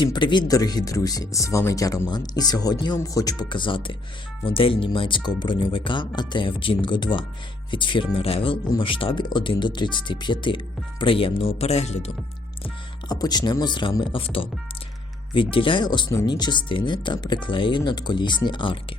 Всім привіт, дорогі друзі! З вами я Роман, і сьогодні я вам хочу показати модель німецького броньовика ATF Dingo 2 від фірми Revell у масштабі 1 до 35. Приємного перегляду. А почнемо з рами авто. Відділяю основні частини та приклею надколісні арки.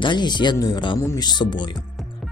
Далі з'єдную раму між собою,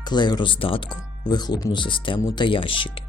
клею роздатку, вихлопну систему та ящики.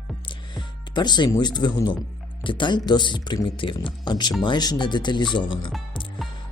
Тепер займусь двигуном. Деталь досить примітивна, адже майже не деталізована.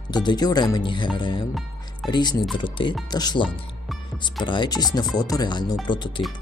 Додаю ремені ГРМ, різні дроти та шланги, спираючись на фото реального прототипу.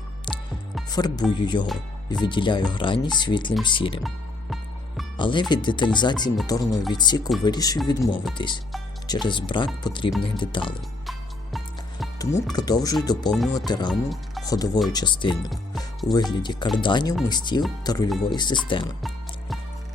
Фарбую його і виділяю грані світлим сірим. Але від деталізації моторного відсіку вирішив відмовитись через брак потрібних деталей. Тому продовжую доповнювати раму ходовою частиною у вигляді карданів, мостів та рульової системи.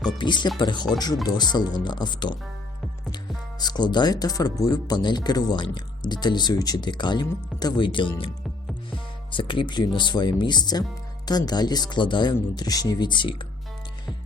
Опісля переходжу до салона авто. Складаю та фарбую панель керування, деталізуючи декалями та виділенням. Закріплюю на своє місце та далі складаю внутрішній відсік.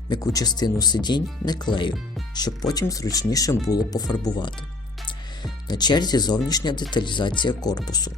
М'яку частину сидінь не клею, щоб потім зручніше було пофарбувати. На черзі зовнішня деталізація корпусу,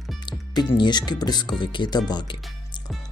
підніжки, бризковики та баки.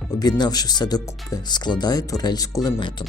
Об'єднавши все докупи, складаю турель з кулеметом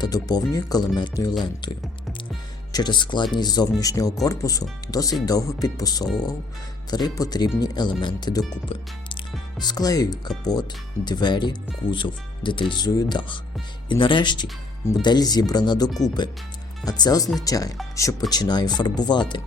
та доповнюю кулеметною лентою. Через складність зовнішнього корпусу досить довго підпасовував три потрібні елементи докупи. Склеюю капот, двері, кузов, деталізую дах. І нарешті модель зібрана докупи. А це означає, що починаю фарбувати.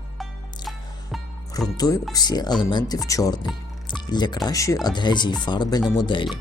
Грунтую усі елементи в чорний для кращої адгезії фарби на моделі.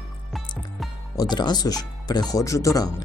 Одразу ж переходжу до рами,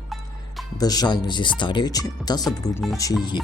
безжально зістарюючи та забруднюючи її.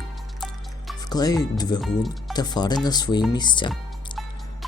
Вклеюю двигун та фари на свої місця.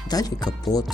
Далі капот.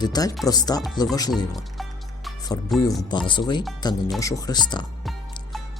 Деталь проста, але важлива. Фарбую в базовий та наношу хреста.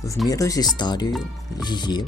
В міру зістарюю її,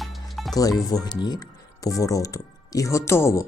клею вогні, повороту і готово!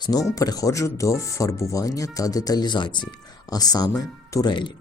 Знову переходжу до фарбування та деталізації, а саме турелі.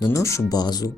Наношу базу,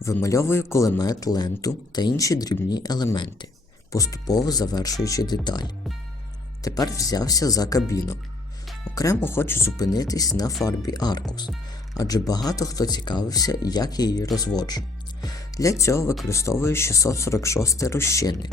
вимальовую кулемет, ленту та інші дрібні елементи, поступово завершуючи деталь. Тепер взявся за кабіну. Окремо хочу зупинитись на фарбі Arcus, адже багато хто цікавився, як я її розводжу. Для цього використовую 646 розчинник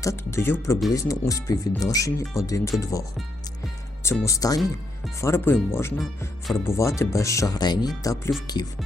та додаю приблизно у співвідношенні 1 до 2. В цьому стані фарбою можна фарбувати без шагрені та плювків.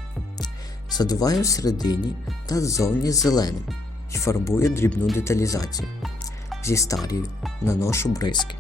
Задуваю всередині та ззовні зеленим і фарбую дрібну деталізацію. Зі старію наношу бризки.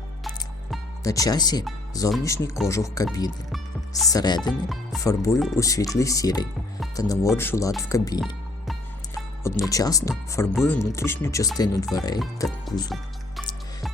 На часі зовнішній кожух кабіни. Зсередини фарбую у світлий сірий та наводжу лад в кабіні. Одночасно фарбую внутрішню частину дверей та кузов.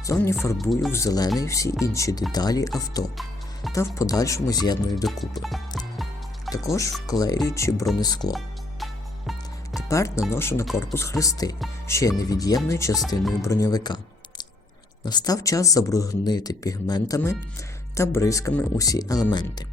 Зовні фарбую в зелений всі інші деталі авто та в подальшому з'єдную докупи, також вклеюючи бронескло. Тепер наношу на корпус хрести, що є невід'ємною частиною броньовика. Настав час забруднити пігментами та бризками усі елементи.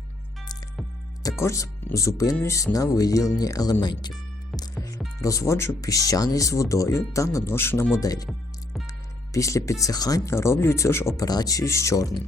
Також зупинюсь на виділенні елементів. Розводжу піщаний з водою та наношу на модель. Після підсихання роблю цю ж операцію з чорним.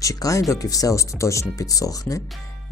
Чекаю, доки все остаточно підсохне,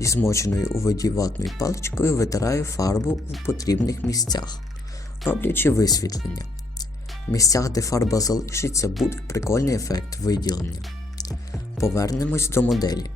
змоченою у воді ватною паличкою витираю фарбу в потрібних місцях, роблячи висвітлення. В місцях, де фарба залишиться, буде прикольний ефект виділення. Повернемось до моделі.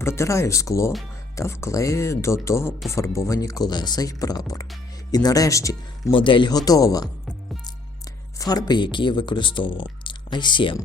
Протираю скло та вклеюю до того пофарбовані колеса і прапор. І нарешті модель готова. Фарби, які я використовував. ICM.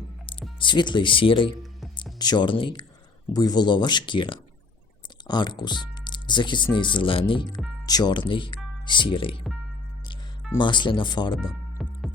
Світлий сірий, чорний, буйволова шкіра. Аркус. Захисний зелений, чорний, сірий. Масляна фарба.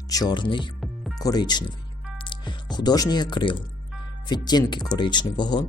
Чорний, коричневий. Художній акрил. Відтінки коричневого,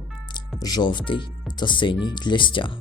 жовтий та синій для стяга.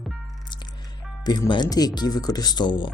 Пігменти, які використовував.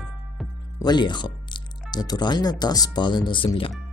Валєхо. Натуральна та спалена земля.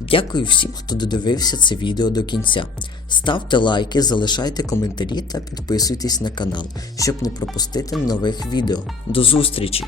Дякую всім, хто додивився це відео до кінця. Ставте лайки, залишайте коментарі та підписуйтесь на канал, щоб не пропустити нових відео. До зустрічі!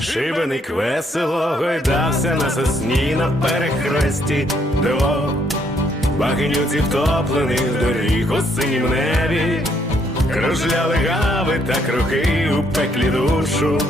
Шибеник весело гойдався на сосні на перехресті дорог. Багнюці втоплених доріг у синім небі, кружляли гави та круки у пеклі душу,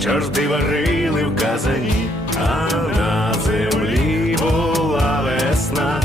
чорти варили в казані, а на землі була весна,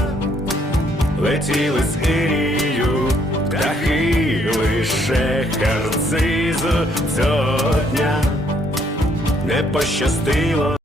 летіли з гирію, птахи лише харцизу цього дня не пощастило.